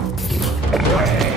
Away.